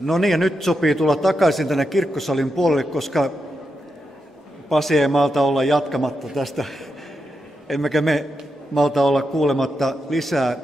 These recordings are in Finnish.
No niin, nyt sopii tulla takaisin tänne kirkkosalin puolelle, koska Pasi ei malta olla jatkamatta tästä, emmekä me malta olla kuulematta lisää.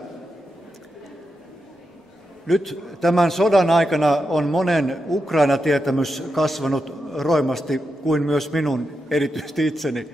Nyt tämän sodan aikana on monen Ukraina-tietämys kasvanut roimasti, kuin myös minun, erityisesti itseni.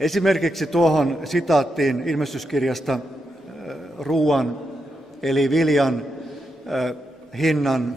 Esimerkiksi tuohon sitaattiin ilmestyskirjasta äh, ruuan eli viljan äh, hinnan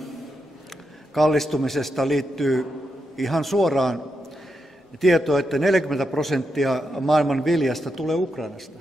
kallistumisesta liittyy ihan suoraan tieto, että 40 prosenttia maailman viljasta tulee Ukrainasta.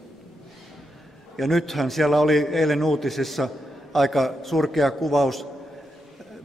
Ja nythän siellä oli eilen uutisissa aika surkea kuvaus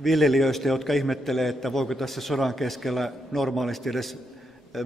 viljelijöistä, jotka ihmettelee, että voiko tässä sodan keskellä normaalisti edes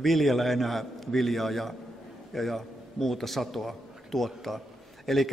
viljellä enää viljaa ja, ja, ja muuta satoa tuottaa. Eli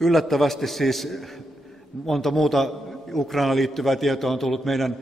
yllättävästi siis monta muuta Ukraina liittyvää tietoa on tullut meidän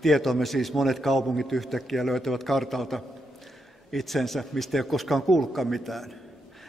tietomme, siis monet kaupungit yhtäkkiä löytävät kartalta itsensä, mistä ei ole koskaan kuullutkaan mitään.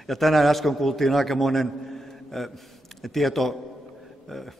Ja tänään äsken kuultiin aikamoinen äh, tieto äh,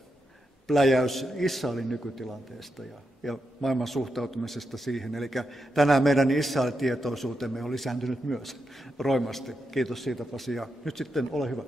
pläjäys Israelin nykytilanteesta ja, ja maailman suhtautumisesta siihen. Eli tänään meidän Israel-tietoisuutemme on lisääntynyt myös roimasti. Kiitos siitä Pasi ja nyt sitten ole hyvä.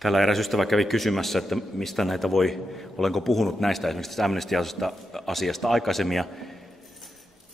Täällä eräs ystävä kävi kysymässä, että mistä näitä voi, olenko puhunut näistä esimerkiksi amnesty asiasta aikaisemmin. Ja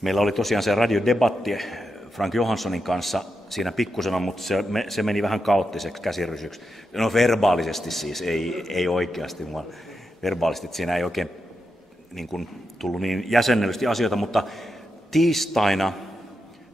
meillä oli tosiaan se radiodebatti Frank Johanssonin kanssa siinä pikkusena, mutta se, se meni vähän kaoottiseksi käsirysyksi. No verbaalisesti siis, ei, ei oikeasti, vaan verbaalisesti, siinä ei oikein niin kuin, tullut niin jäsennellysti asioita, mutta tiistaina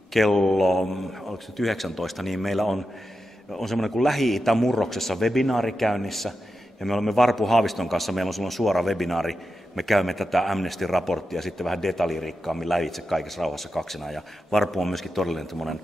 kello, oliko se 19, niin meillä on on semmoinen kuin Lähi-Itä-murroksessa webinaari käynnissä, ja me olemme Varpu Haaviston kanssa, meillä on silloin suora webinaari, me käymme tätä Amnesty-raporttia sitten vähän detaljirikkaammin lävitse kaikessa rauhassa kaksena, ja Varpu on myöskin todellinen tämmöinen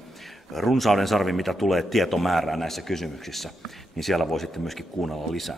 runsauden sarvi, mitä tulee tietomäärää näissä kysymyksissä, niin siellä voi sitten myöskin kuunnella lisää.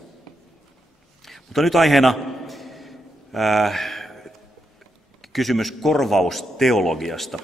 Mutta nyt aiheena ää, kysymys korvausteologiasta.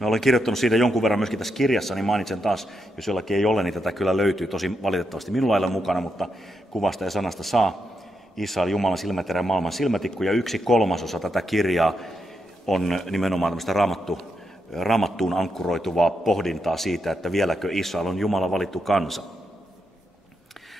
Mä olen kirjoittanut siitä jonkun verran myöskin tässä kirjassa, niin mainitsen taas, jos jollakin ei ole, niin tätä kyllä löytyy. Tosi valitettavasti minulla ei ole mukana, mutta kuvasta ja sanasta saa Israel Jumalan silmäterä maailman silmätikku. Ja yksi kolmasosa tätä kirjaa on nimenomaan tämmöistä raamattu, raamattuun ankkuroituvaa pohdintaa siitä, että vieläkö Israel on Jumala valittu kansa.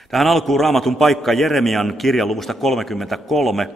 Tähän alkuun raamatun paikka Jeremian kirjan luvusta 33,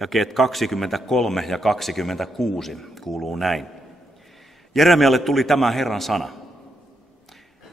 jakeet 23 ja 26 kuuluu näin. Jeremialle tuli tämä Herran sana.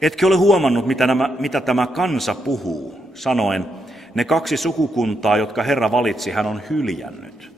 Etkö ole huomannut, mitä, nämä, mitä tämä kansa puhuu, sanoen, ne kaksi sukukuntaa, jotka Herra valitsi, hän on hyljännyt.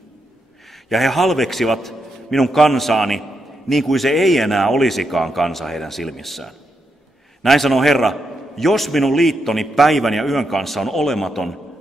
Ja he halveksivat minun kansaani niin kuin se ei enää olisikaan kansa heidän silmissään. Näin sanoo Herra, jos minun liittoni päivän ja yön kanssa on olematon,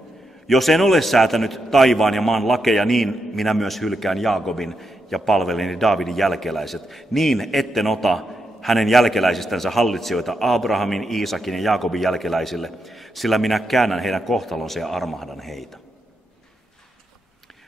jos en ole säätänyt taivaan ja maan lakeja, niin minä myös hylkään Jaakobin ja palvelini Daavidin jälkeläiset, niin etten ota hänen jälkeläisistänsä hallitsijoita Abrahamin, Iisakin ja Jaakobin jälkeläisille, sillä minä käännän heidän kohtalonsa ja armahdan heitä.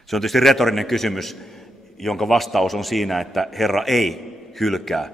Se on tietysti retorinen kysymys, jonka vastaus on siinä, että Herra ei hylkää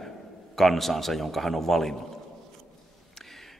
kansansa, jonka hän on valinnut.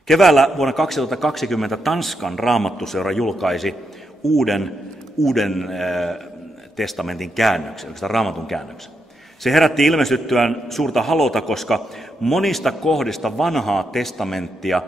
Keväällä vuonna 2020 Tanskan raamattuseura julkaisi uuden, uuden äh, testamentin käännöksen, sitä raamatun käännöksen. Se herätti ilmestyttyään suurta halota, koska monista kohdista vanhaa testamenttia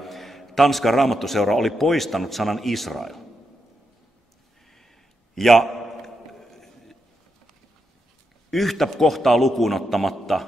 Tanskan raamattuseura oli poistanut sanan Israel. Ja yhtä kohtaa lukuun ottamatta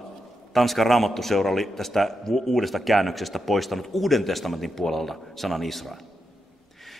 Tanskan raamattuseura oli tästä uudesta käännöksestä poistanut Uuden testamentin puolelta sanan Israel.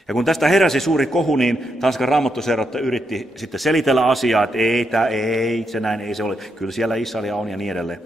Ja kun tästä heräsi suuri kohu, niin Tanskan raamattuseuratta yritti sitten selitellä asiaa, että ei, tämä, ei, se näin ei se ole, kyllä siellä Israelia on ja niin edelleen.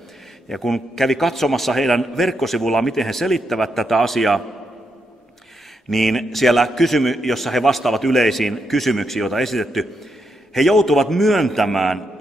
Ja kun kävi katsomassa heidän verkkosivuillaan, miten he selittävät tätä asiaa, niin siellä kysymy, jossa he vastaavat yleisiin kysymyksiin, joita esitetty, he joutuvat myöntämään,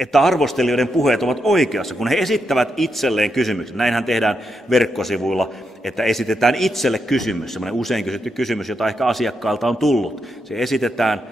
että arvostelijoiden puheet ovat oikeassa, kun he esittävät itselleen kysymyksen. Näinhän tehdään verkkosivuilla, että esitetään itselle kysymys, semmoinen usein kysytty kysymys, jota ehkä asiakkaalta on tullut. Se esitetään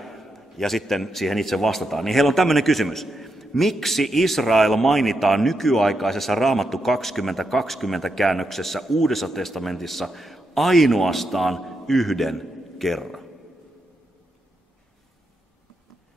ja sitten siihen itse vastataan. Niin heillä on tämmöinen kysymys. Miksi Israel mainitaan nykyaikaisessa Raamattu 2020 käännöksessä Uudessa testamentissa ainoastaan yhden kerran.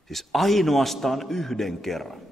Siis ainoastaan yhden kerran.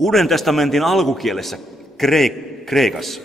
Uuden testamentin alkukielessä Kreikassa,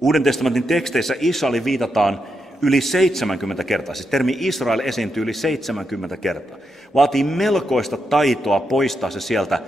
Uuden testamentin teksteissä Israelin viitataan yli 70 kertaa. Siis termi Israel esiintyy yli 70 kertaa. Vaatii melkoista taitoa poistaa se sieltä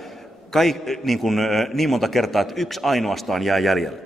niin, kuin, niin monta kertaa, että yksi ainoastaan jää jäljelle.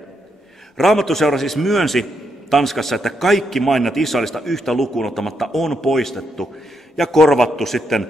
Raamattuseura siis myönsi Tanskassa, että kaikki maininnat Israelista yhtä lukuun ottamatta on poistettu ja korvattu sitten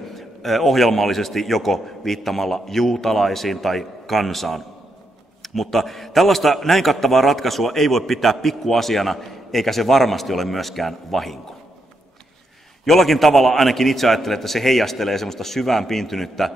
ohjelmallisesti joko viittamalla juutalaisiin tai kansaan. Mutta tällaista näin kattavaa ratkaisua ei voi pitää pikkuasiana, eikä se varmasti ole myöskään vahinko. Jollakin tavalla ainakin itse ajattelen, että se heijastelee semmoista syvään piintynyttä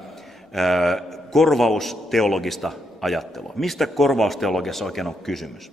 korvausteologista ajattelua. Mistä korvausteologiassa oikein on kysymys?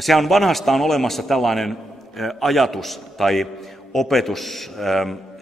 Se on vanhastaan olemassa tällainen ajatus tai opetus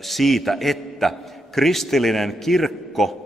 siitä, että kristillinen kirkko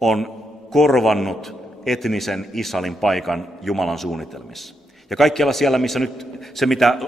on korvannut etnisen Israelin paikan Jumalan suunnitelmissa. Ja kaikkialla siellä, missä nyt se, mitä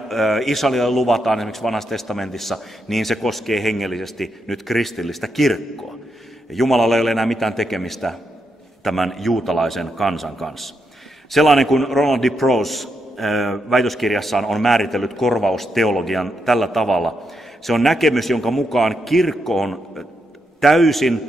Israelille luvataan esimerkiksi vanhassa testamentissa, niin se koskee hengellisesti nyt kristillistä kirkkoa. Jumalalla ei ole enää mitään tekemistä tämän juutalaisen kansan kanssa. Sellainen kuin Ronald D. Prose väitöskirjassaan on määritellyt korvausteologian tällä tavalla. Se on näkemys, jonka mukaan kirkko on täysin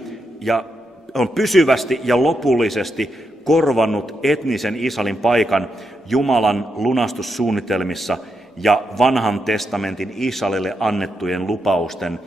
ja on pysyvästi ja lopullisesti korvannut etnisen Israelin paikan Jumalan lunastussuunnitelmissa ja vanhan testamentin Israelille annettujen lupausten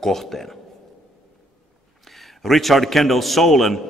kohteena. Richard Kendall Solen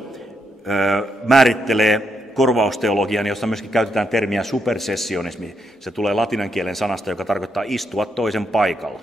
määrittelee korvausteologian, josta myöskin käytetään termiä supersessionismi. Se tulee latinan kielen sanasta, joka tarkoittaa istua toisen paikalla.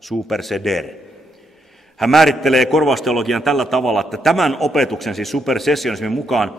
Supersedere. Hän määrittelee korvausteologian tällä tavalla, että tämän opetuksen, siis supersessionismin mukaan,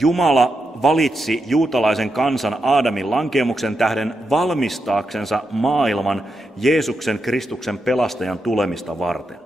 Jumala valitsi juutalaisen kansan Aadamin lankemuksen tähden valmistaaksensa maailman Jeesuksen Kristuksen pelastajan tulemista varten.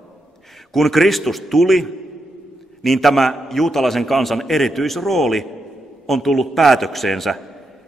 Kun Kristus tuli, niin tämä juutalaisen kansan erityisrooli on tullut päätökseensä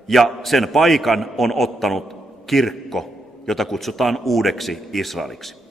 ja sen paikan on ottanut kirkko, jota kutsutaan uudeksi Israeliksi.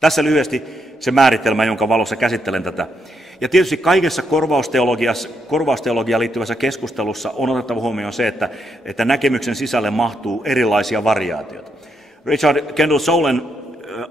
Tässä lyhyesti se määritelmä, jonka valossa käsittelen tätä. Ja tietysti kaikessa korvausteologiaan liittyvässä keskustelussa on otettava huomioon se, että, että näkemyksen sisälle mahtuu erilaisia variaatioita. Richard Kendall Solen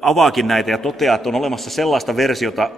avaakin näitä ja toteaa, että on olemassa sellaista versiota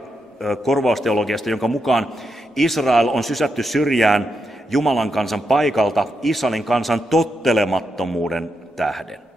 korvausteologiasta, jonka mukaan Israel on sysätty syrjään Jumalan kansan paikalta Israelin kansan tottelemattomuuden tähden.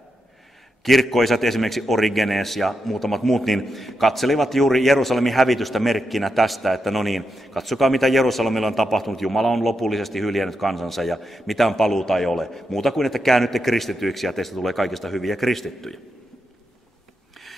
Kirkkoisat, esimerkiksi Origenes ja muutamat muut, niin katselivat juuri Jerusalemin hävitystä merkkinä tästä, että no niin, katsokaa mitä Jerusalemilla on tapahtunut, Jumala on lopullisesti hyljännyt kansansa ja mitään paluuta ei ole. Muuta kuin, että käännytte kristityiksi ja teistä tulee kaikista hyviä kristittyjä.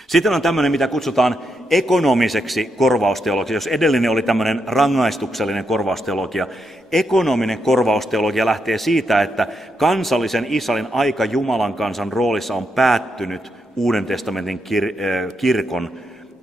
Sitten on tämmöinen, mitä kutsutaan ekonomiseksi korvausteologia. Jos edellinen oli tämmöinen rangaistuksellinen korvausteologia, ekonominen korvausteologia lähtee siitä, että kansallisen Israelin aika Jumalan kansan roolissa on päättynyt Uuden testamentin kir- äh, kirkon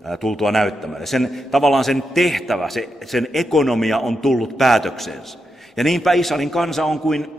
äh, tultua näyttämään. Sen, tavallaan sen tehtävä, se, sen ekonomia on tullut päätökseensä. Ja niinpä Israelin kansa on kuin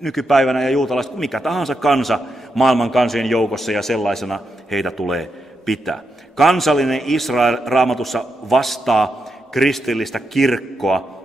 nykypäivänä ja juutalaiset, mikä tahansa kansa maailman kansojen joukossa ja sellaisena heitä tulee pitää. Kansallinen Israel raamatussa vastaa kristillistä kirkkoa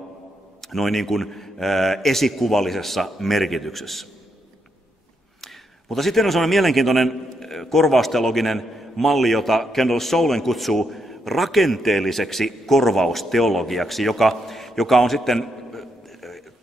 noin niin kuin esikuvallisessa merkityksessä. Mutta sitten on sellainen mielenkiintoinen korvausteologinen malli, jota Kendall Soulen kutsuu rakenteelliseksi korvausteologiaksi, joka, joka on sitten,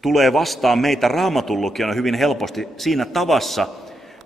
tulee vastaan meitä raamatullukiona hyvin helposti siinä tavassa,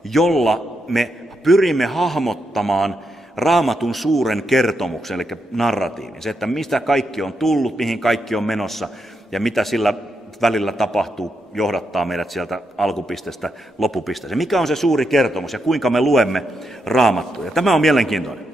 jolla me pyrimme hahmottamaan raamatun suuren kertomuksen, eli narratiivin. Se, että mistä kaikki on tullut, mihin kaikki on menossa ja mitä sillä välillä tapahtuu, johdattaa meidät sieltä alkupisteestä loppupisteeseen. Mikä on se suuri kertomus ja kuinka me luemme raamattua. Ja tämä on mielenkiintoinen.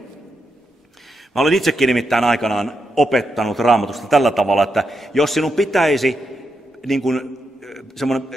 Mä olen itsekin nimittäin aikanaan opettanut raamatusta tällä tavalla, että jos sinun pitäisi, niin kuin,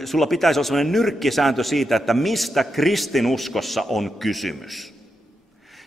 sulla pitäisi olla sellainen nyrkkisääntö siitä, että mistä kristinuskossa on kysymys –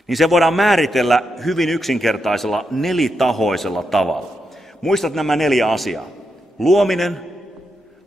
niin se voidaan määritellä hyvin yksinkertaisella nelitahoisella tavalla. Muistat nämä neljä asiaa. Luominen,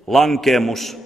lankemus,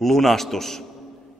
lunastus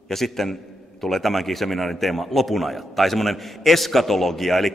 ja sitten tulee tämänkin seminaarin teema, lopunajat, tai semmoinen eskatologia, eli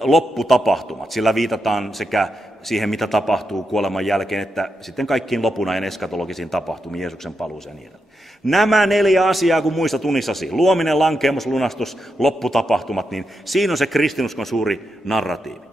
lopputapahtumat. Sillä viitataan sekä siihen, mitä tapahtuu kuoleman jälkeen, että sitten kaikkiin lopunajan eskatologisiin tapahtumiin, Jeesuksen paluuseen ja niin edelleen. Nämä neljä asiaa, kun muista tunnisasi, luominen, lankeemus, lunastus, lopputapahtumat, niin siinä on se kristinuskon suuri narratiivi.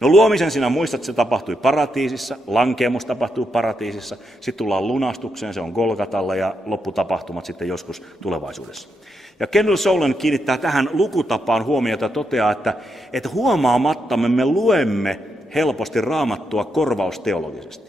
No luomisen sinä muistat, se tapahtui paratiisissa, lankeemus tapahtui paratiisissa, sitten tullaan lunastukseen, se on Golgatalla ja lopputapahtumat sitten joskus tulevaisuudessa. Ja Kendall Solen kiinnittää tähän lukutapaan huomiota ja toteaa, että, että huomaamattamme me luemme helposti raamattua korvausteologisesti.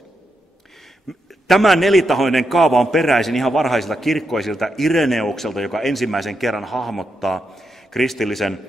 Tämä nelitahoinen kaava on peräisin ihan varhaisilta kirkkoisilta Ireneukselta, joka ensimmäisen kerran hahmottaa kristillisen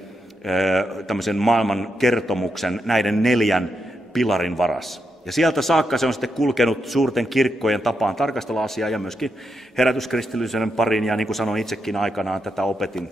tämmöisen maailman kertomuksen näiden neljän pilarin varassa. Ja sieltä saakka se on sitten kulkenut suurten kirkkojen tapaan tarkastella asiaa ja myöskin herätyskristillisyyden parin. Ja niin kuin sanoin itsekin aikanaan, tätä opetin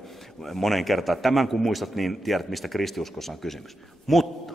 monen kertaan. Tämän kun muistat, niin tiedät, mistä kristiuskossa on kysymys. Mutta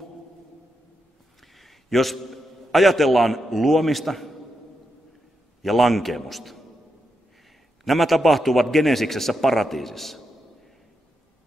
jos ajatellaan luomista ja lankemusta, nämä tapahtuvat Genesiksessä paratiisissa.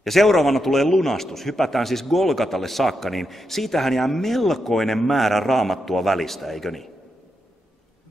Ja seuraavana tulee lunastus, hypätään siis Golgatalle saakka, niin siitähän jää melkoinen määrä raamattua välistä, eikö niin?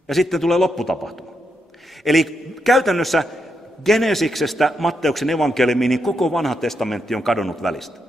Ja sitten tulee lopputapahtuma. Eli käytännössä Genesiksestä Matteuksen evankeliumiin, niin koko vanha testamentti on kadonnut välistä.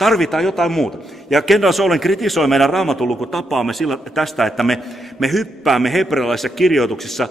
Tarvitaan jotain muuta. Ja Kendall Solen kritisoi meidän raamatulukutapaamme sillä, tästä, että me, me hyppäämme hebrealaisissa kirjoituksissa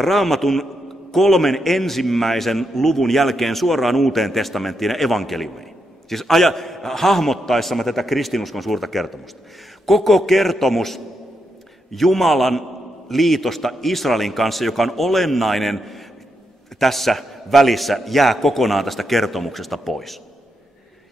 raamatun kolmen ensimmäisen luvun jälkeen suoraan uuteen testamenttiin ja evankeliumeihin. Siis aja, hahmottaessamme tätä kristinuskon suurta kertomusta. Koko kertomus Jumalan liitosta Israelin kanssa, joka on olennainen tässä välissä, jää kokonaan tästä kertomuksesta pois.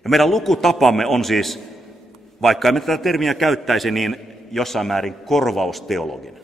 Ja meidän lukutapamme on siis, vaikka emme tätä termiä käyttäisi, niin jossain määrin korvausteologinen.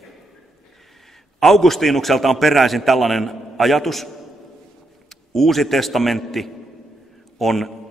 Augustinukselta on peräisin tällainen ajatus. Uusi testamentti on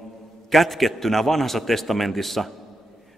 kätkettynä vanhassa testamentissa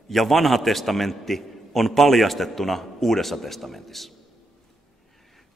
ja vanha testamentti on paljastettuna uudessa testamentissa.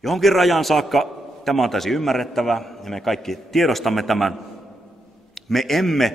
Johonkin rajaan saakka tämä on täysin ymmärrettävää ja me kaikki tiedostamme tämän. Me emme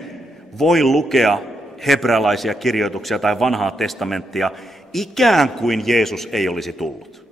voi lukea hebrealaisia kirjoituksia tai vanhaa testamenttia ikään kuin Jeesus ei olisi tullut.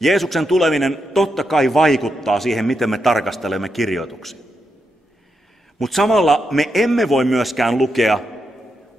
Jeesuksen tuleminen totta kai vaikuttaa siihen, miten me tarkastelemme kirjoituksia. Mutta samalla me emme voi myöskään lukea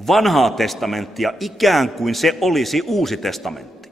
vanhaa testamenttia ikään kuin se olisi uusi testamentti.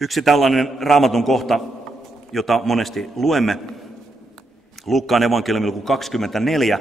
Yksi tällainen raamatun kohta, jota monesti luemme, Luukkaan evankeliumi luku 24,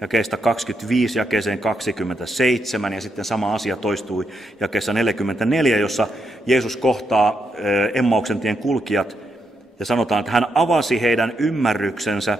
jakeesta 25 jakeeseen 27 ja sitten sama asia toistui jakeessa 44, jossa Jeesus kohtaa Emmauksen tien kulkijat ja sanotaan, että hän avasi heidän ymmärryksensä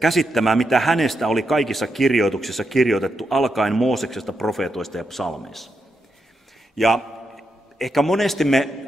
käsittämään, mitä hänestä oli kaikissa kirjoituksissa kirjoitettu alkaen Mooseksesta, profeetoista ja psalmeissa. Ja ehkä monesti me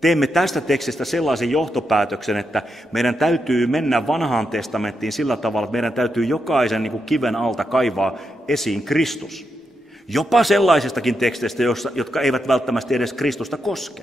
teemme tästä tekstistä sellaisen johtopäätöksen, että meidän täytyy mennä vanhaan testamenttiin sillä tavalla, että meidän täytyy jokaisen niin kuin kiven alta kaivaa esiin Kristus. Jopa sellaisestakin teksteistä, jotka eivät välttämättä edes Kristusta koske.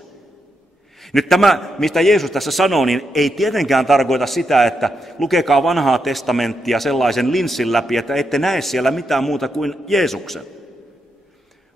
Nyt tämä, mistä Jeesus tässä sanoo, niin ei tietenkään tarkoita sitä, että lukekaa vanhaa testamenttia sellaisen linssin läpi, että ette näe siellä mitään muuta kuin Jeesuksen.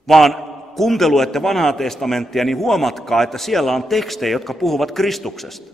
Vaan kuunteluette vanhaa testamenttia, niin huomatkaa, että siellä on tekstejä, jotka puhuvat Kristuksesta.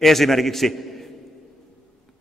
Esimerkiksi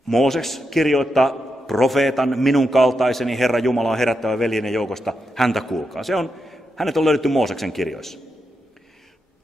Mooses kirjoittaa profeetan, minun kaltaiseni Herra Jumala on herättävä veljenen joukosta, häntä kuulkaa. Se on, hänet on löydetty Mooseksen kirjoissa.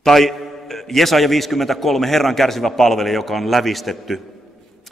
Tai Jesaja 53, Herran kärsivä palvelija, joka on lävistetty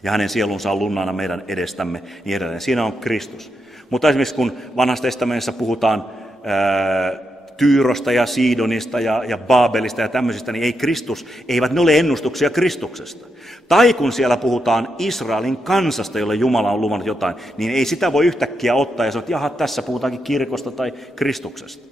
ja hänen sielunsa on lunnana meidän edestämme, niin edelleen. Siinä on Kristus. Mutta esimerkiksi kun vanhassa testamentissa puhutaan ää, Tyyrosta ja Siidonista ja, ja Baabelista ja tämmöisistä, niin ei Kristus, eivät ne ole ennustuksia Kristuksesta. Tai kun siellä puhutaan Israelin kansasta, jolle Jumala on luvannut jotain, niin ei sitä voi yhtäkkiä ottaa ja sanoa, että jaha, tässä puhutaankin kirkosta tai Kristuksesta.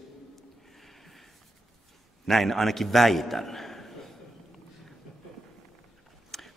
Näin ainakin väitän.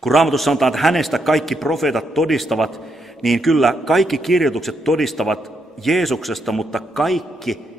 Kun Raamatussa sanotaan, että hänestä kaikki profeetat todistavat, niin kyllä kaikki kirjoitukset todistavat Jeesuksesta, mutta kaikki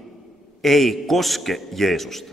ei koske Jeesusta.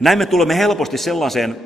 Näin me tulemme helposti sellaiseen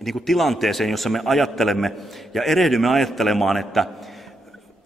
niin kuin tilanteeseen, jossa me ajattelemme ja erehdymme ajattelemaan, että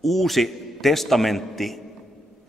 uusi testamentti,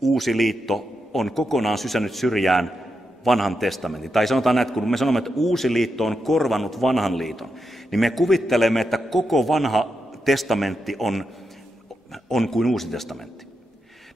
uusi liitto on kokonaan sysännyt syrjään vanhan testamentin. Tai sanotaan näin, että kun me sanomme, että uusi liitto on korvannut vanhan liiton, niin me kuvittelemme, että koko vanha testamentti on, on kuin uusi testamentti.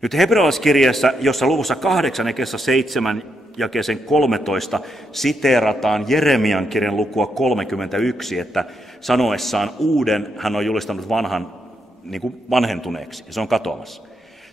Nyt hebrealaiskirjeessä, jossa luvussa 8 ja 7 jakeeseen 13 siteerataan Jeremian kirjan lukua 31, että sanoessaan uuden hän on julistanut vanhan niin kuin vanhentuneeksi, ja se on katoamassa.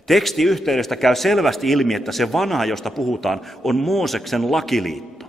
Tekstiyhteydestä käy selvästi ilmi, että se vanha, josta puhutaan, on Mooseksen lakiliitto.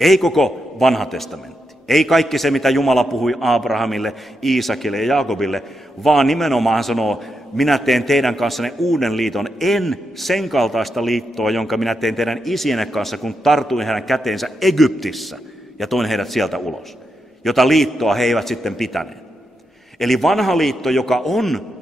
Ei koko vanha testamentti. Ei kaikki se, mitä Jumala puhui Abrahamille, Iisakille ja Jaakobille, vaan nimenomaan sanoo, minä teen teidän kanssanne uuden liiton, en sen kaltaista liittoa, jonka minä teen teidän isienne kanssa, kun tartuin heidän käteensä Egyptissä ja toin heidät sieltä ulos, jota liittoa he eivät sitten pitäneet. Eli vanha liitto, joka on,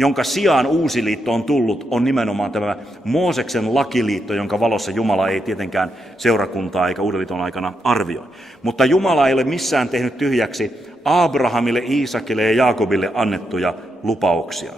jonka sijaan uusi liitto on tullut, on nimenomaan tämä Mooseksen lakiliitto, jonka valossa Jumala ei tietenkään seurakuntaa eikä uuden liiton aikana arvioi. Mutta Jumala ei ole missään tehnyt tyhjäksi Abrahamille, Iisakille ja Jaakobille annettuja lupauksia.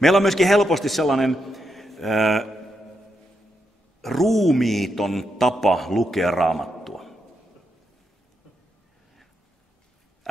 Meillä on myöskin helposti sellainen äh, ruumiiton tapa lukea raamattua.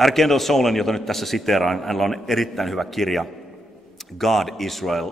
R. Kendall Solen, jota nyt tässä siteeraan, hänellä on erittäin hyvä kirja God, Israel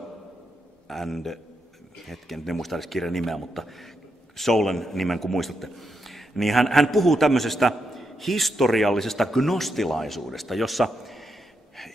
and, hetken, en muista edes kirjan nimeä, mutta Solen nimen kun muistatte, niin hän, hän puhuu tämmöisestä historiallisesta gnostilaisuudesta, jossa,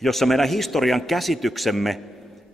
jossa meidän historian käsityksemme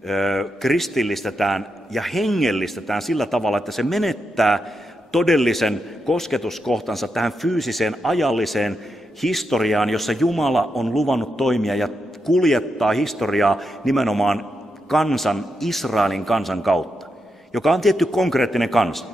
ö, kristillistetään ja hengellistetään sillä tavalla, että se menettää todellisen kosketuskohtansa tähän fyysiseen ajalliseen historiaan, jossa Jumala on luvannut toimia ja kuljettaa historiaa nimenomaan kansan, Israelin kansan kautta, joka on tietty konkreettinen kansa.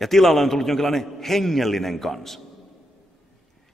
Ja tilalle on tullut jonkinlainen hengellinen kansa.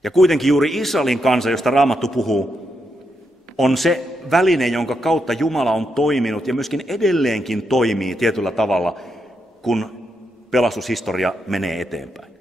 Ja kuitenkin juuri Israelin kansa, josta Raamattu puhuu, on se väline, jonka kautta Jumala on toiminut ja myöskin edelleenkin toimii tietyllä tavalla, kun pelastushistoria menee eteenpäin.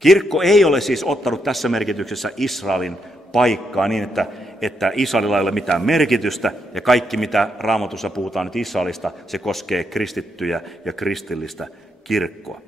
Kirkko ei ole siis ottanut tässä merkityksessä Israelin paikkaa niin, että, että Israelilla ei ole mitään merkitystä ja kaikki mitä raamatussa puhutaan nyt Israelista, se koskee kristittyjä ja kristillistä kirkkoa.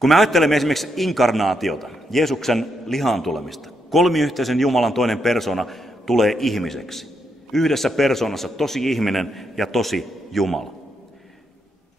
Kun me ajattelemme esimerkiksi inkarnaatiota, Jeesuksen lihaan tulemista, kolmiyhteisen Jumalan toinen persona tulee ihmiseksi. Yhdessä persoonassa tosi ihminen ja tosi Jumala.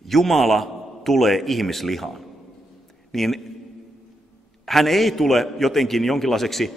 Jumala tulee ihmislihaan. Niin hän ei tule jotenkin jonkinlaiseksi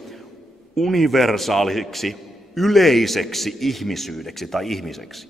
universaaliksi, yleiseksi ihmisyydeksi tai ihmiseksi,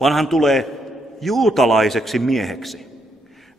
vaan hän tulee juutalaiseksi mieheksi,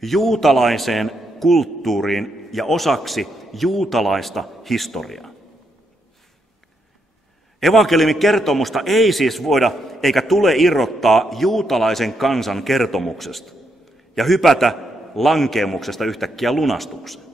juutalaiseen kulttuuriin ja osaksi juutalaista historiaa. Evankeliumin kertomusta ei siis voida eikä tule irrottaa juutalaisen kansan kertomuksesta ja hypätä lankeemuksesta yhtäkkiä lunastukseen.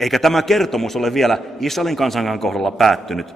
Eikä tämä kertomus ole vielä Israelin kansan kohdalla päättynyt.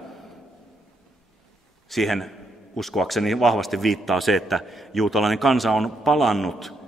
Siihen uskoakseni vahvasti viittaa se, että juutalainen kansa on palannut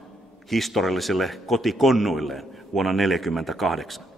historiallisille kotikonnuilleen vuonna 1948.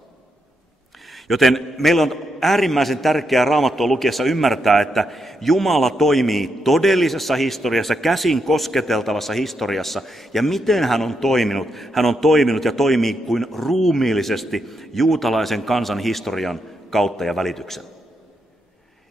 Joten meillä on äärimmäisen tärkeää raamattua lukiessa ymmärtää, että Jumala toimii todellisessa historiassa, käsin kosketeltavassa historiassa. Ja miten hän on toiminut? Hän on toiminut ja toimii kuin ruumiillisesti juutalaisen kansan historian kautta ja välityksellä.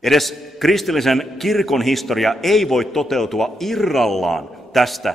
Edes kristillisen kirkon historia ei voi toteutua irrallaan tästä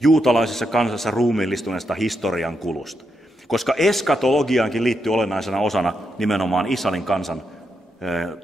juutalaisessa kansassa ruumiillistuneesta historian kulusta koska eskatologiaankin liittyy olennaisena osana nimenomaan Israelin kansan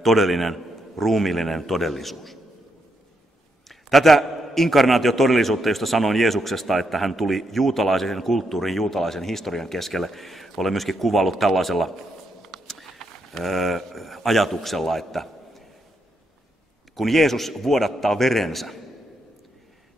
todellinen ruumiillinen todellisuus. Tätä inkarnaatiotodellisuutta, josta sanoin Jeesuksesta, että hän tuli juutalaisen kulttuurin, juutalaisen historian keskelle, olen myöskin kuvallut tällaisella ajatuksella, että kun Jeesus vuodattaa verensä,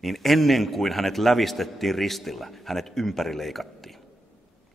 niin ennen kuin hänet lävistettiin ristillä, hänet ympärileikattiin.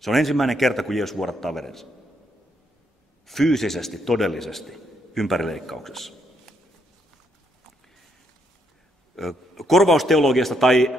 Se on ensimmäinen kerta, kun Jeesus vuodattaa verensä. Fyysisesti, todellisesti, ympärileikkauksessa. Korvausteologiasta tai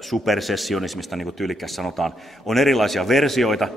supersessionismista, niin kuin tyylikkäs sanotaan, on erilaisia versioita.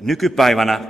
nykypäivänä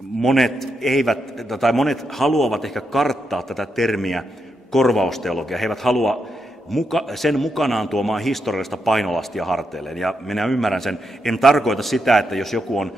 monet eivät, tai monet haluavat ehkä karttaa tätä termiä korvausteologia. He eivät halua muka, sen mukanaan tuomaan historiallista painolastia harteilleen. Ja minä ymmärrän sen. En tarkoita sitä, että jos joku on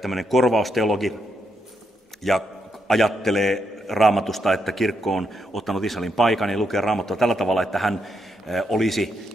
tämmöinen korvausteologi ja ajattelee raamatusta, että kirkko on ottanut Israelin paikan, niin lukee raamattua tällä tavalla, että hän olisi,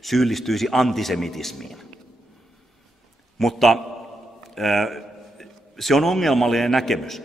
syyllistyisi antisemitismiin. Mutta se on ongelmallinen näkemys.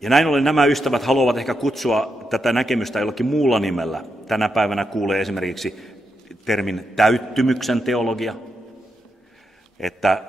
Ja näin ollen nämä ystävät haluavat ehkä kutsua tätä näkemystä jollakin muulla nimellä. Tänä päivänä kuulee esimerkiksi termin täyttymyksen teologia, että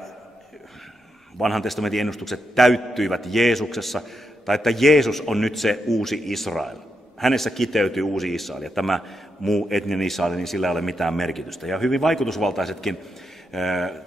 vanhan testamentin ennustukset täyttyivät Jeesuksessa, tai että Jeesus on nyt se uusi Israel. Hänessä kiteytyy uusi Israel, ja tämä muu etninen Israel, niin sillä ei ole mitään merkitystä. Ja hyvin vaikutusvaltaisetkin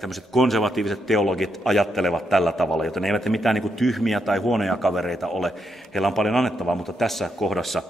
tämmöiset konservatiiviset teologit ajattelevat tällä tavalla, joten eivät mitään niin kuin tyhmiä tai huonoja kavereita ole. Heillä on paljon annettavaa, mutta tässä kohdassa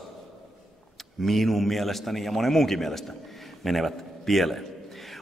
minun mielestäni ja monen muunkin mielestä menevät pieleen.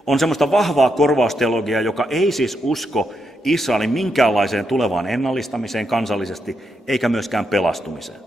On semmoista vahvaa korvausteologiaa, joka ei siis usko Israelin minkäänlaiseen tulevaan ennallistamiseen kansallisesti, eikä myöskään pelastumiseen.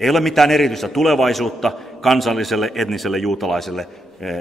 Ei ole mitään erityistä tulevaisuutta kansalliselle, etniselle, juutalaiselle,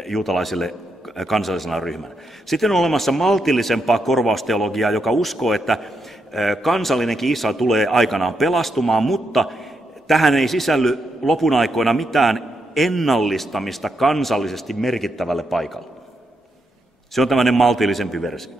juutalaiselle kansallisena ryhmänä. Sitten on olemassa maltillisempaa korvausteologiaa, joka uskoo, että kansallinenkin Israel tulee aikanaan pelastumaan, mutta tähän ei sisälly lopun aikoina mitään ennallistamista kansallisesti merkittävälle paikalle. Se on tämmöinen maltillisempi versio.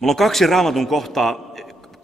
Mulla on kaksi raamatun kohtaa,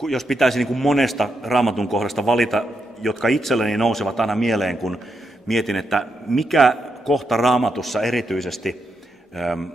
jos pitäisi niin kuin monesta raamatun kohdasta valita, jotka itselleni nousevat aina mieleen, kun mietin, että mikä kohta raamatussa erityisesti ähm,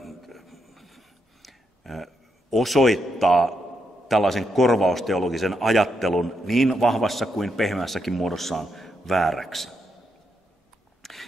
äh, osoittaa tällaisen korvausteologisen ajattelun niin vahvassa kuin pehmeässäkin muodossaan vääräksi.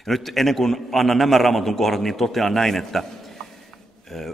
Ja nyt ennen kuin annan nämä raamatun kohdat, niin totean näin, että äh,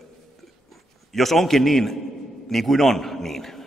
jos onkin niin, niin kuin on niin,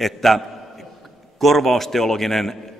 että korvausteologinen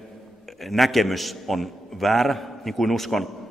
näkemys on väärä, niin kuin uskon,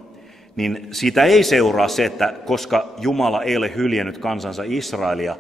niin siitä ei seuraa se, että koska Jumala ei ole hyljännyt kansansa Israelia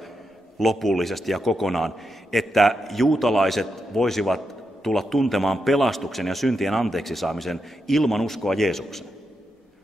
lopullisesti ja kokonaan, että juutalaiset voisivat tulla tuntemaan pelastuksen ja syntien anteeksi saamisen ilman uskoa Jeesukseen.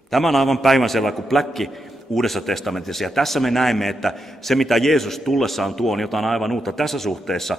Tämä on aivan päivänselvä kuin pläkki Uudessa testamentissa. Ja tässä me näemme, että se mitä Jeesus tullessaan tuo on jotain aivan uutta tässä suhteessa.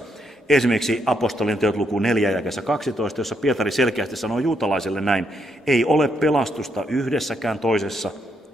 Esimerkiksi apostolien teot luku 4 ja 12, jossa Pietari selkeästi sanoo juutalaisille näin, ei ole pelastusta yhdessäkään toisessa,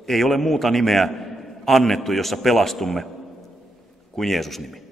ei ole muuta nimeä annettu, jossa pelastumme kuin Jeesus nimi.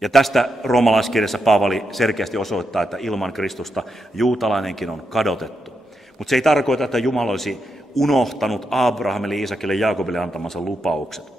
Ja tästä roomalaiskirjassa Paavali selkeästi osoittaa, että ilman Kristusta juutalainenkin on kadotettu. Mutta se ei tarkoita, että Jumala olisi unohtanut Abrahamille, Iisakille ja Jaakobille antamansa lupaukset.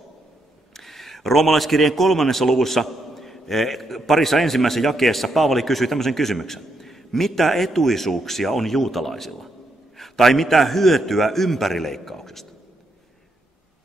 Roomalaiskirjeen kolmannessa luvussa parissa ensimmäisessä jakeessa Paavali kysyi tämmöisen kysymyksen. Mitä etuisuuksia on juutalaisilla? Tai mitä hyötyä ympärileikkauksesta?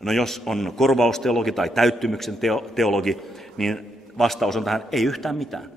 No jos on korvausteologi tai täyttymyksen teo, teologi, niin vastaus on tähän, ei yhtään mitään.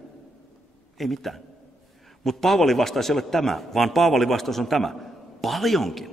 Ei mitään. Mutta Paavalin vastaus ei ole tämä, vaan Paavalin vastaus on tämä. Paljonkin.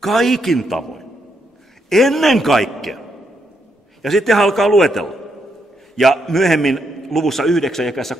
Kaikin tavoin. Ennen kaikkea. Ja sitten alkaa luetella. Ja myöhemmin luvussa 9 jakeessa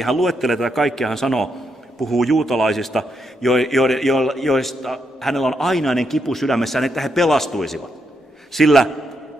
3-5 hän luettelee tätä kaikkea, hän sanoo, puhuu juutalaisista, jo, jo, jo, joista hänellä on ainainen kipu sydämessään, että he pelastuisivat. Sillä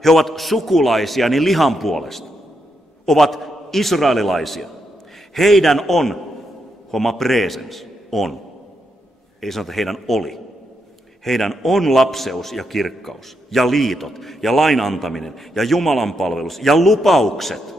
he ovat sukulaisia niin lihan puolesta, ovat israelilaisia. Heidän on, homma presens, on. Ei sanota, että heidän oli. Heidän on lapseus ja kirkkaus ja liitot ja lain antaminen ja Jumalan palvelus ja lupaukset.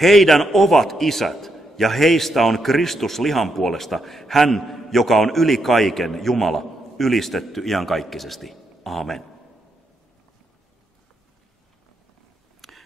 Heidän ovat isät ja heistä on Kristus lihan puolesta, hän, joka on yli kaiken Jumala, ylistetty iankaikkisesti. Amen.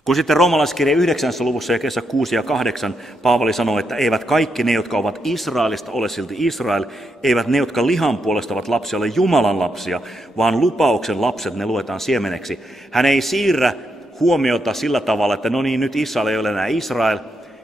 Kun sitten roomalaiskirja 9. luvussa ja kesä 6 ja 8 Paavali sanoo, että eivät kaikki ne, jotka ovat Israelista, ole silti Israel, eivät ne, jotka lihan puolesta ovat lapsia, ole Jumalan lapsia, vaan lupauksen lapset ne luetaan siemeneksi. Hän ei siirrä huomiota sillä tavalla, että no niin, nyt Israel ei ole enää Israel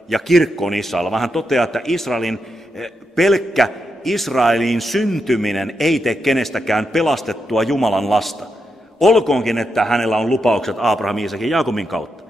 ja kirkko on Israel, vaan hän toteaa, että Israelin eh, pelkkä Israelin syntyminen ei tee kenestäkään pelastettua Jumalan lasta. Olkoonkin, että hänellä on lupaukset Abrahamin, Isakin ja Jaakobin kautta.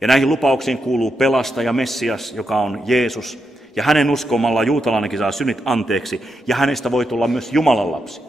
Ja näihin lupauksiin kuuluu pelastaja Messias, joka on Jeesus. Ja hänen uskomalla juutalainenkin saa synnit anteeksi, ja hänestä voi tulla myös Jumalan lapsi.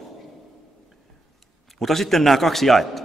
Mutta sitten nämä kaksi jaetta.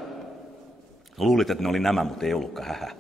Luulit, että ne oli nämä, mutta ei ollutkaan hähä.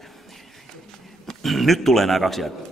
Nyt tulee nämä kaksi jaetta.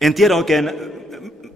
En tiedä oikein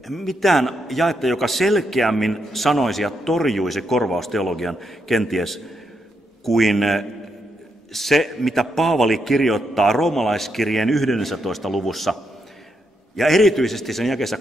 mitään jaetta, joka selkeämmin sanoisi ja torjuisi korvausteologian kenties kuin se, mitä Paavali kirjoittaa roomalaiskirjeen 11. luvussa ja erityisesti sen jakeessa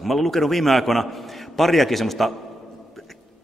25-28. Mä olen lukenut viime aikoina pariakin semmoista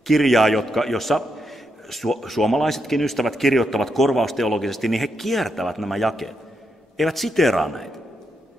kirjaa, jotka, jossa su- suomalaisetkin ystävät kirjoittavat korvausteologisesti, niin he kiertävät nämä jakeet. Eivät siteraa näitä.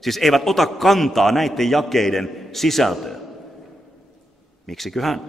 Siis eivät ota kantaa näiden jakeiden sisältöön. Miksiköhän?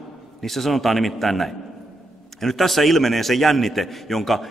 Niissä sanotaan nimittäin näin. Ja nyt tässä ilmenee se jännite, jonka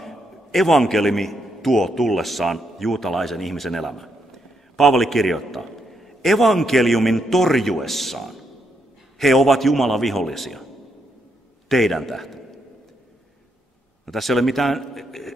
evankelimi tuo tullessaan juutalaisen ihmisen elämään. Paavali kirjoittaa, evankeliumin torjuessaan he ovat Jumalan vihollisia, teidän tähtä. No, tässä ei ole mitään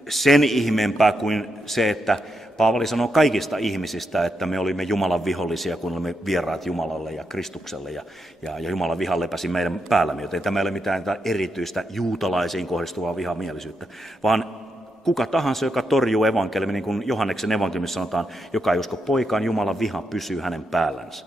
sen ihmeempää kuin se, että Paavali sanoo kaikista ihmisistä, että me olimme Jumalan vihollisia, kun olimme vieraat Jumalalle ja Kristukselle, ja, ja, ja Jumalan viha lepäsi meidän päällämme, joten tämä ei ole mitään erityistä juutalaisiin kohdistuvaa vihamielisyyttä, vaan kuka tahansa, joka torjuu evankeliumi, niin kuin Johanneksen evankeliumissa sanotaan, joka ei usko poikaan, Jumalan viha pysyy hänen päällänsä.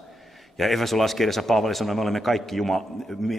Ja Efesolaiskirjassa Paavali sanoi, me olemme kaikki Jumala,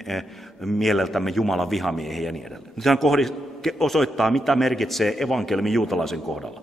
eh, mieleltämme Jumalan vihamiehiä ja niin edelleen. Nyt hän osoittaa, mitä merkitsee evankeliumi juutalaisen kohdalla.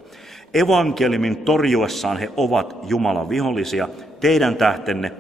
Evankeliumin torjuessaan he ovat Jumalan vihollisia, teidän tähtenne,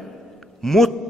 mutta,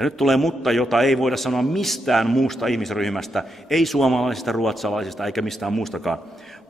ja nyt tulee mutta, jota ei voida sanoa mistään muusta ihmisryhmästä, ei suomalaisista, ruotsalaisista eikä mistään muustakaan,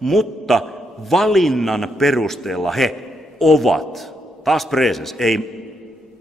mutta valinnan perusteella he ovat, taas presens, ei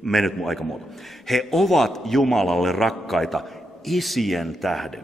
mennyt mun aikamuoto, he ovat Jumalalle rakkaita isien tähden.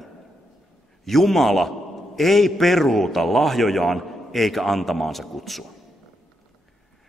Jumala ei peruuta lahjojaan eikä antamaansa kutsua.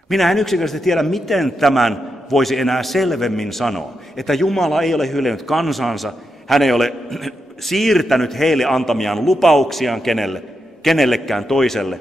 Minä en yksinkertaisesti tiedä, miten tämän voisi enää selvemmin sanoa, että Jumala ei ole hylännyt kansansa, hän ei ole siirtänyt heille antamiaan lupauksiaan kenelle, kenellekään toiselle.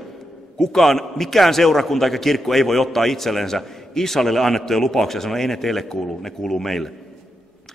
Kukaan, mikään seurakunta eikä kirkko ei voi ottaa itsellensä Israelille annettuja lupauksia ja sanoa, ei ne teille kuulu, ne kuuluu meille.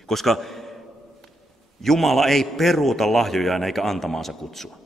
Koska Jumala ei peruuta lahjojaan eikä antamaansa kutsua.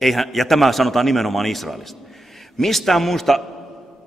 Eihän, ja tämä sanotaan nimenomaan Israelista. Mistään muusta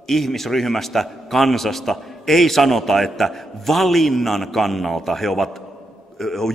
ihmisryhmästä, kansasta ei sanota, että valinnan kannalta he ovat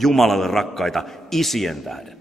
Jumalalle rakkaita isien tähden.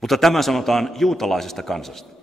Mutta tämä sanotaan juutalaisesta kansasta.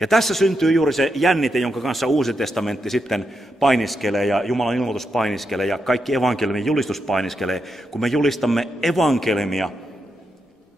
Ja tässä syntyy juuri se jännite, jonka kanssa Uusi testamentti sitten painiskelee ja Jumalan ilmoitus painiskelee ja kaikki evankeliumin julistus painiskelee, kun me julistamme evankeliumia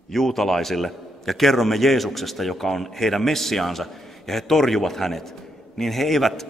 juutalaisille – ja kerromme Jeesuksesta, joka on heidän Messiaansa, ja he torjuvat hänet, niin he eivät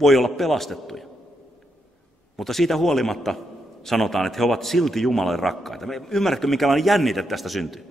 voi olla pelastettuja. Mutta siitä huolimatta sanotaan, että he ovat silti Jumalan rakkaita. Ymmärrätkö, minkälainen jännite tästä syntyy?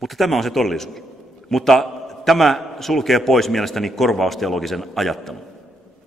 Mutta tämä on se todellisuus. Mutta tämä sulkee pois mielestäni korvausteologisen ajattelun.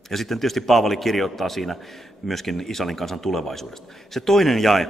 Ja sitten tietysti Paavali kirjoittaa siinä myöskin Israelin kansan tulevaisuudesta. Se toinen jae,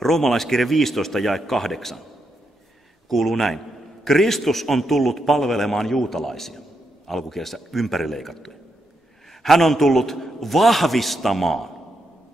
roomalaiskirja 15 jae 8 kuuluu näin. Kristus on tullut palvelemaan juutalaisia, alkukielessä ympärileikattuja. Hän on tullut vahvistamaan,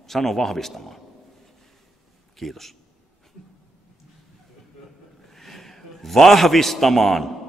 sano vahvistamaan. Kiitos. Vahvistamaan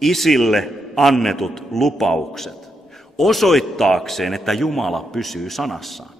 isille annetut lupaukset, osoittaakseen, että Jumala pysyy sanassaan.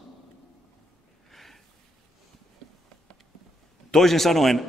Toisin sanoen,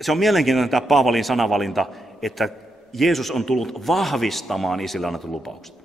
se on mielenkiintoinen tämä Paavalin sanavalinta, että Jeesus on tullut vahvistamaan isille annetun lupaukset.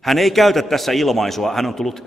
Hän ei käytä tässä ilmaisua, hän on tullut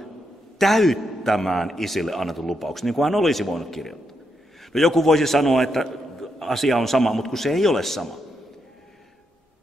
täyttämään isille annetun lupauksen, niin kuin hän olisi voinut kirjoittaa. No joku voisi sanoa, että asia on sama, mutta kun se ei ole sama.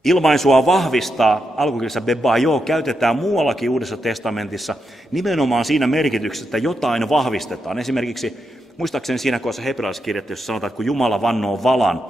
Ilmaisua vahvistaa alkukirjassa bebajo käytetään muuallakin Uudessa testamentissa nimenomaan siinä merkityksessä, että jotain vahvistetaan. Esimerkiksi muistaakseni siinä kohdassa hebrealaiskirjat, jossa sanotaan, että kun Jumala vannoo valan,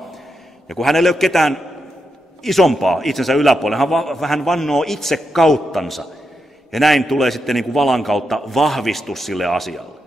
ja kun hänellä ei ole ketään isompaa itsensä yläpuolella, hän vannoo itse kauttansa. Ja näin tulee sitten niin kuin valan kautta vahvistus sille asialle.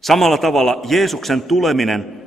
Samalla tavalla Jeesuksen tuleminen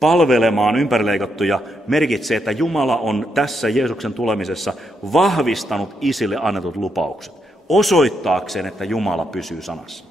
palvelemaan ympärileikattuja merkitsee, että Jumala on tässä Jeesuksen tulemisessa vahvistanut isille annetut lupaukset, osoittaakseen, että Jumala pysyy sanassa.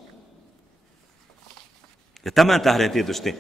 Ja tämän tähden tietysti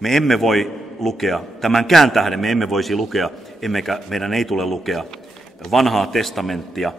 me emme voi lukea, tämänkään tähden me emme voisi lukea, emmekä meidän ei tule lukea vanhaa testamenttia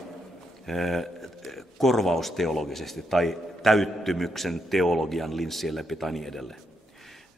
korvausteologisesti tai täyttymyksen teologian linssien läpi tai niin edelleen.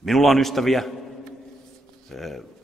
Minulla on ystäviä,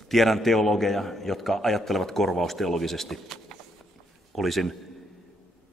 tiedän teologeja, jotka ajattelevat korvausteologisesti. Olisin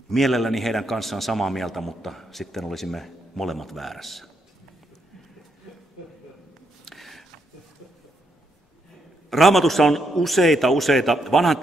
mielelläni heidän kanssaan samaa mieltä, mutta sitten olisimme molemmat väärässä. Raamatussa on useita, useita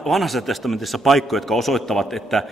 vanhassa testamentissa paikkoja, jotka osoittavat, että,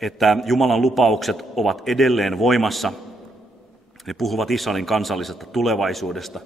että Jumalan lupaukset ovat edelleen voimassa. Ne puhuvat Israelin kansallisesta tulevaisuudesta.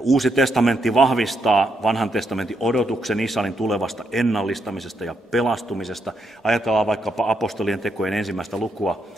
Uusi testamentti vahvistaa vanhan testamentin odotuksen Israelin tulevasta ennallistamisesta ja pelastumisesta. Ajatellaan vaikkapa apostolien tekojen ensimmäistä lukua,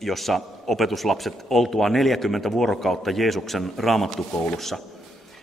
jossa opetuslapset oltua 40 vuorokautta Jeesuksen raamattukoulussa –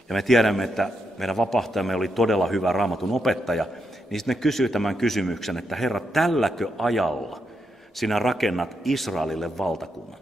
ja me tiedämme, että meidän vapahtajamme oli todella hyvä raamatun opettaja, niin sitten ne kysyy tämän kysymyksen, että Herra, tälläkö ajalla sinä rakennat Israelille valtakunnan?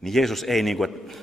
Niin Jeesus ei niin kuin, että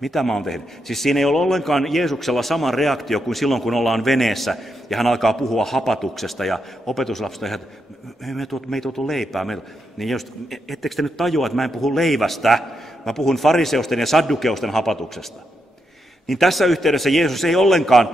Mitä mä oon tehnyt? Siis siinä ei ole ollenkaan Jeesuksella sama reaktio kuin silloin, kun ollaan veneessä ja hän alkaa puhua hapatuksesta ja opetuslapsista, ja me, me, ei tuotu leipää. Me, niin just, ettekö te nyt tajua, että mä en puhu leivästä, mä puhun fariseusten ja saddukeusten hapatuksesta. Niin tässä yhteydessä Jeesus ei ollenkaan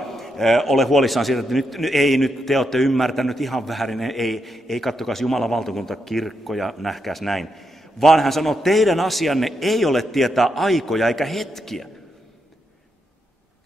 ole huolissaan siitä, että nyt, ei nyt te olette ymmärtänyt ihan väärin, ei, ei kattokas Jumalan valtakunta kirkkoja, nähkääs näin vaan hän sanoo, teidän asianne ei ole tietää aikoja eikä hetkiä.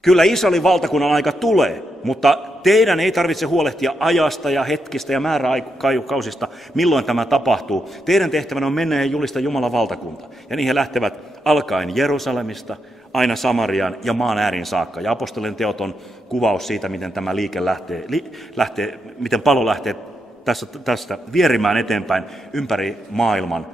Kyllä Israelin valtakunnan aika tulee, mutta teidän ei tarvitse huolehtia ajasta ja hetkistä ja määräkausista, milloin tämä tapahtuu. Teidän tehtävänä on mennä ja julistaa Jumalan valtakunta. Ja niihin lähtevät alkaen Jerusalemista, aina Samariaan ja maan äärin saakka. Ja apostolien teot on kuvaus siitä, miten tämä liike lähtee, li, lähtee miten palo lähtee tästä, tästä vierimään eteenpäin ympäri maailman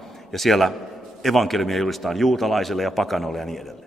ja siellä evankeliumia julistetaan juutalaisille ja pakanoille ja niin edelleen.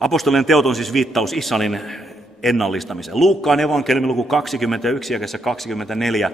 Apostolien teot on siis viittaus Israelin ennallistamiseen. Luukkaan evankeliumin luku 21 ja 24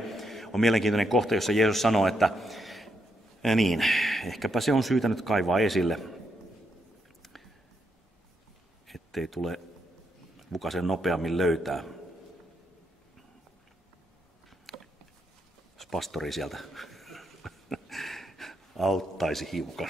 on mielenkiintoinen kohta, jossa Jeesus sanoo, että niin, ehkäpä se on syytä nyt kaivaa esille, ettei tule muka sen nopeammin löytää. pastori sieltä auttaisi hiukan.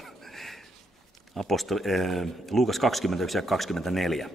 Apostoli, äh, Luukas 21 ja 24.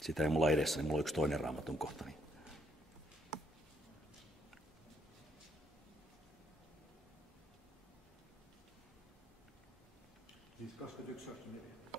Sitä ei mulla edessä, niin mulla on yksi toinen raamatun kohta. Niin.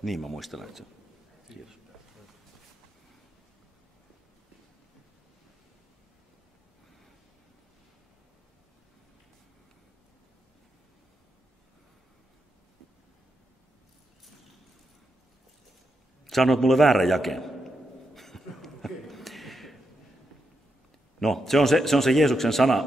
Niin mä muistelen, että se Sanoit mulle väärän jakeen. No, se on se, se on se Jeesuksen sana.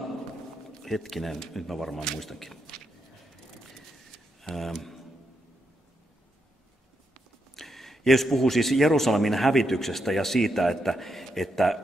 Hetkinen, nyt mä varmaan muistankin. Ähm. Jeesus puhuu siis Jerusalemin hävityksestä ja siitä, että, että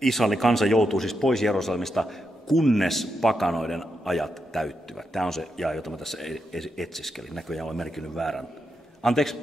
Israelin kansa joutuu siis pois Jerusalemista, kunnes pakanoiden ajat täyttyvät. Tämä on se jae, jota mä tässä e- e- etsiskelin. Näköjään olen merkinnyt väärän. Anteeksi?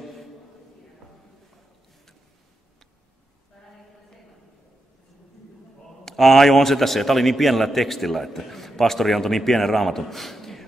Ai on se tässä. Tämä oli niin pienellä tekstillä, että pastori antoi niin pienen raamatun.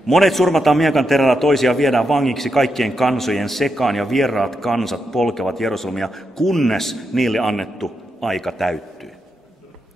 Monet surmataan miekan terällä, toisia viedään vangiksi kaikkien kansojen sekaan ja vieraat kansat polkevat Jerusalemia, kunnes niille annettu aika täyttyy.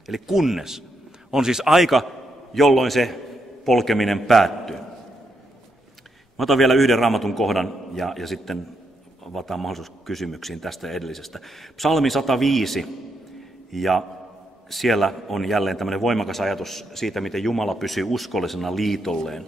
Eli kunnes on siis aika, jolloin se polkeminen päättyy. Mä otan vielä yhden raamatun kohdan ja, ja sitten avataan mahdollisuus kysymyksiin tästä edellisestä. Psalmi 105 ja siellä on jälleen tämmöinen voimakas ajatus siitä, miten Jumala pysyy uskollisena liitolleen.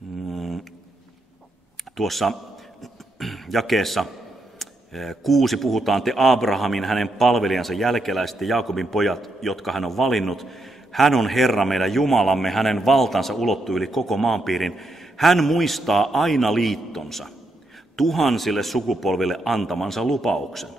Mm, tuossa jakeessa eh, kuusi puhutaan te Abrahamin, hänen palvelijansa jälkeläiset ja Jaakobin pojat, jotka hän on valinnut. Hän on Herra meidän Jumalamme, hänen valtansa ulottuu yli koko maanpiirin. Hän muistaa aina liittonsa, tuhansille sukupolville antamansa lupauksen.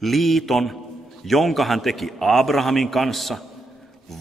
Liiton, jonka hän teki Abrahamin kanssa,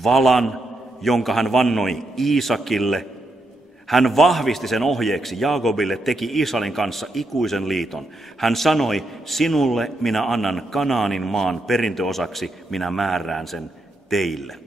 valan, jonka hän vannoi Iisakille. Hän vahvisti sen ohjeeksi Jaakobille, teki Israelin kanssa ikuisen liiton. Hän sanoi, sinulle minä annan Kanaanin maan perintöosaksi, minä määrään sen teille.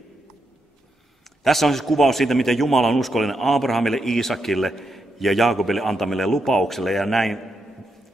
Tässä on siis kuvaus siitä, miten Jumala on uskollinen Abrahamille, Iisakille ja Jaakobille antamille lupaukselle, ja näin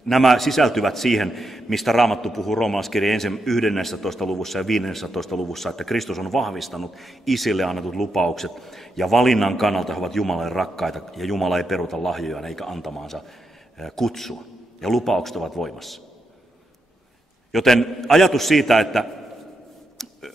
nämä sisältyvät siihen, mistä Raamattu puhuu roomalaiskirjan ensin 11. luvussa ja 15. luvussa, että Kristus on vahvistanut isille annetut lupaukset, ja valinnan kannalta he ovat Jumalalle rakkaita, ja Jumala ei peruta lahjoja eikä antamaansa kutsua, ja lupaukset ovat voimassa. Joten ajatus siitä, että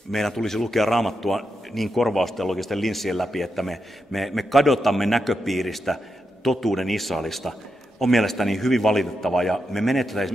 meidän tulisi lukea raamattua niin korvausteologisten linssien läpi, että me, me, me kadotamme näköpiiristä totuuden Israelista, on mielestäni hyvin valitettava ja me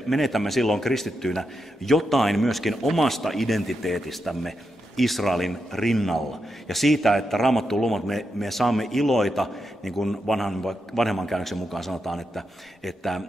menetämme silloin kristittyinä jotain myöskin omasta identiteetistämme Israelin rinnalla. Ja siitä, että raamattu lumat, me, me saamme iloita, niin kuin vanhan, vanhemman käännöksen mukaan sanotaan, että, että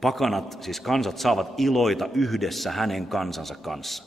pakanat, siis kansat, saavat iloita yhdessä hänen kansansa kanssa.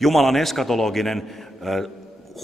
Jumalan eskatologinen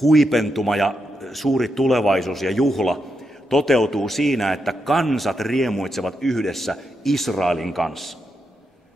huipentuma ja suuri tulevaisuus ja juhla toteutuu siinä, että kansat riemuitsevat yhdessä Israelin kanssa.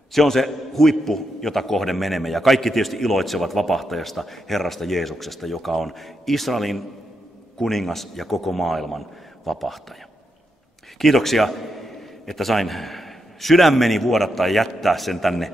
Se on se huippu, jota kohden menemme, ja kaikki tietysti iloitsevat vapahtajasta, Herrasta Jeesuksesta, joka on Israelin kuningas ja koko maailman vapahtaja. Kiitoksia, että sain sydämeni vuodattaa ja jättää sen tänne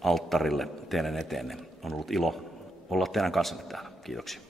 alttarille teidän eteenne. On ollut ilo olla teidän kanssanne täällä. Kiitoksia.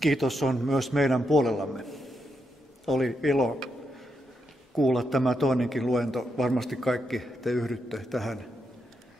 Kiitos on myös meidän puolellamme. Oli ilo kuulla tämä toinenkin luento. Varmasti kaikki te yhdytte tähän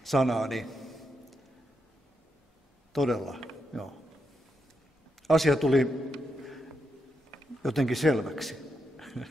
sanaani. Todella, joo. Asia tuli jotenkin selväksi,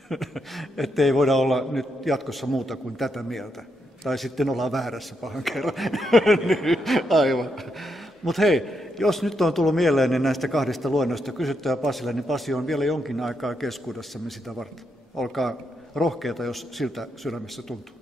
että ei voida olla nyt jatkossa muuta kuin tätä mieltä. Tai sitten ollaan väärässä pahan kerran. Aivan. Mutta hei, jos nyt on tullut mieleen niin näistä kahdesta luennosta kysyttävä Pasille, niin Pasi on vielä jonkin aikaa keskuudessamme sitä varten. Olkaa rohkeita, jos siltä sydämessä tuntuu.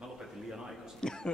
Mä lopetin liian aikaisin.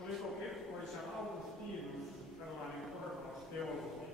Oliko kirkkoisa Augustinus tällainen korvausteologi?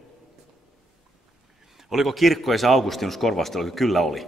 Oliko kirkkoisa Augustinus korvausteologi? Kyllä oli.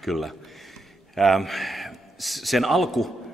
Kyllä. Ähm, sen alku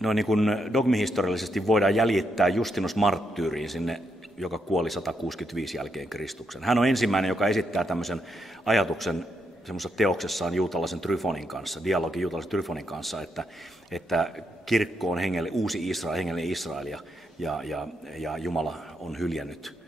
noin niin kuin dogmihistoriallisesti voidaan jäljittää Justinus Marttyyriin sinne, joka kuoli 165 jälkeen Kristuksen. Hän on ensimmäinen, joka esittää tämmöisen ajatuksen semmoisessa teoksessaan juutalaisen Tryfonin kanssa, dialogi juutalaisen Tryfonin kanssa, että, että kirkko on hengelle, uusi Israel, hengellinen Israel ja, ja, ja, ja Jumala on hyljännyt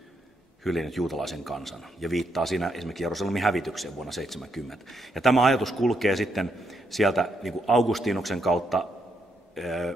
hyljännyt juutalaisen kansan ja viittaa siinä esimerkiksi Jerusalemin hävitykseen vuonna 70. Ja tämä ajatus kulkee sitten sieltä niin kuin Augustinuksen kautta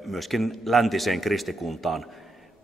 myöskin läntiseen kristikuntaan,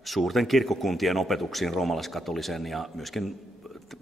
suurten kirkkokuntien opetuksiin, roomalaiskatoliseen ja myöskin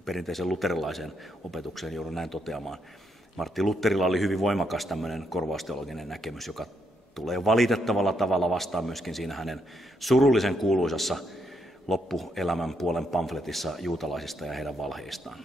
perinteisen luterilaiseen opetukseen, joudun näin toteamaan. Martti Lutterilla oli hyvin voimakas tämmöinen korvausteologinen näkemys, joka tulee valitettavalla tavalla vastaan myöskin siinä hänen surullisen kuuluisassa loppuelämän puolen pamfletissa juutalaisista ja heidän valheistaan.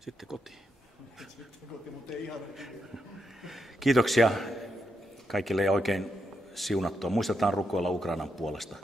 Sitten kotiin. Kiitoksia kaikille ja oikein siunattua. Muistetaan rukoilla Ukrainan puolesta.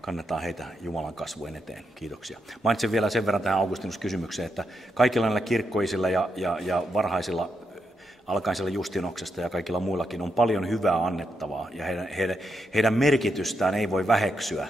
Kannetaan heitä Jumalan kasvujen eteen. Kiitoksia. Mainitsen vielä sen verran tähän Augustinus-kysymykseen, että kaikilla näillä kirkkoisilla ja, ja, ja varhaisilla alkaisella Justinoksesta ja kaikilla muillakin on paljon hyvää annettavaa ja heidän, heidän, heidän merkitystään ei voi väheksyä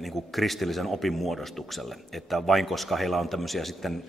niin kuin kristillisen opin muodostukselle, että vain koska heillä on tämmöisiä sitten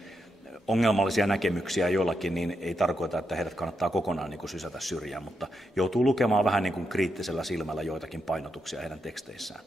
ongelmallisia näkemyksiä joillakin, niin ei tarkoita, että heidät kannattaa kokonaan niin kuin sysätä syrjään, mutta joutuu lukemaan vähän niin kuin kriittisellä silmällä joitakin painotuksia heidän teksteissään.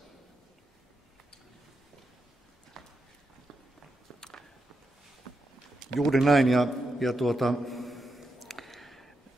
Juuri näin, ja, ja tuota,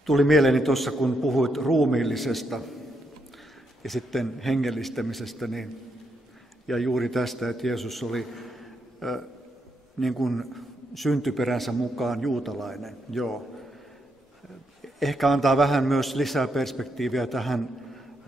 tuli mieleeni tuossa, kun puhuit ruumiillisesta ja sitten hengellistämisestä, niin, ja juuri tästä, että Jeesus oli äh, niin kuin syntyperänsä mukaan juutalainen, joo. Ehkä antaa vähän myös lisää perspektiiviä tähän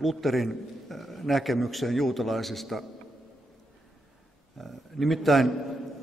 Lutherin näkemykseen juutalaisista. Nimittäin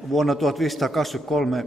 vuonna 1523,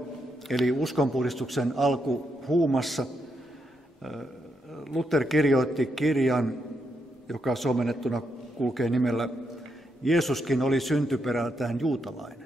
eli uskonpuhdistuksen alku huumassa, Luther kirjoitti kirjan, joka somennettuna kulkee nimellä Jeesuskin oli syntyperältään juutalainen.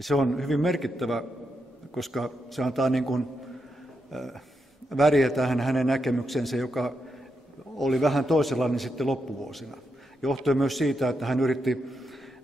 Se on hyvin merkittävä, koska se antaa niin kuin väriä tähän hänen näkemyksensä, joka oli vähän toisenlainen sitten loppuvuosina. Johtuen myös siitä, että hän yritti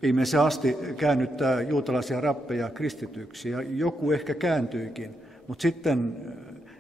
viimeisen asti käännyttää juutalaisia rappeja kristityksi, ja joku ehkä kääntyikin, mutta sitten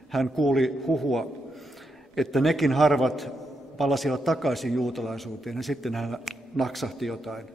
hän kuuli huhua, että nekin harvat palasivat takaisin juutalaisuuteen, ja sitten hän naksahti jotain.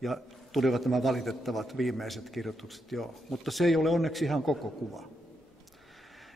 Ja tulivat nämä valitettavat viimeiset kirjoitukset, joo. Mutta se ei ole onneksi ihan koko kuva.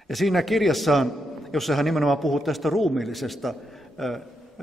Ja siinä kirjassaan, jossa hän nimenomaan puhuu tästä ruumiillisesta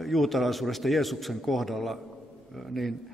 juutalaisuudesta Jeesuksen kohdalla, niin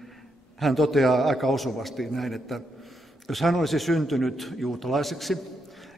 hän toteaa aika osuvasti näin, että jos hän olisi syntynyt juutalaiseksi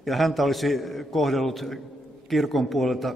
ja häntä olisi kohdellut kirkon puolelta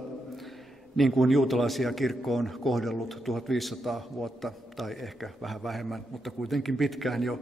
niin kuin juutalaisia kirkko on kohdellut 1500 vuotta tai ehkä vähän vähemmän, mutta kuitenkin pitkään jo,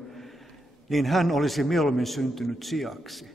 niin hän olisi mieluummin syntynyt sijaksi.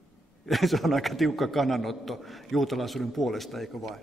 Se on aika tiukka kannanotto juutalaisuuden puolesta, eikö vain?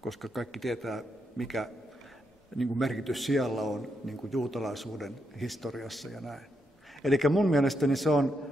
Koska kaikki tietää, mikä niin kuin merkitys siellä on niin kuin juutalaisuuden historiassa ja näin. Eli mun mielestäni se on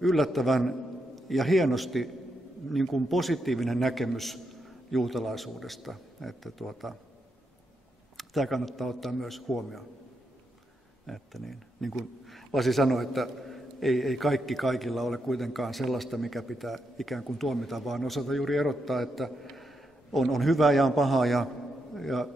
yllättävän ja hienosti niin kuin positiivinen näkemys juutalaisuudesta. Että tuota, tämä kannattaa ottaa myös huomioon. Että niin, niin kuin Lasi sanoi, että ei, ei kaikki kaikilla ole kuitenkaan sellaista, mikä pitää ikään kuin tuomita, vaan osata juuri erottaa, että on, on hyvää ja on pahaa ja, ja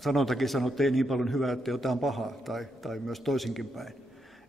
sanontakin sanoo, että ei niin paljon hyvää, että jotain pahaa, tai, tai myös toisinkin päin.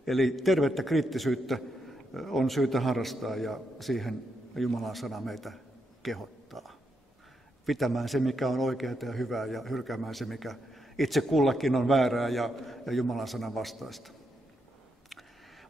Eli tervettä kriittisyyttä on syytä harrastaa ja siihen Jumalan sana meitä kehottaa pitämään se, mikä on oikeaa ja hyvää, ja hylkäämään se, mikä itse kullakin on väärää ja, ja Jumalan sanan vastaista.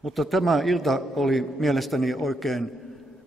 Mutta tämä ilta oli mielestäni oikein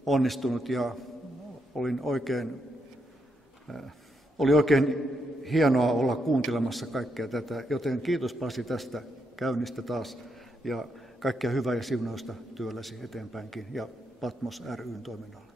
onnistunut ja olin oikein, äh, oli oikein hienoa olla kuuntelemassa kaikkea tätä, joten kiitos Pasi tästä käynnistä taas ja kaikkea hyvää ja siunausta työlläsi eteenpäinkin ja Patmos ryn toiminnalle.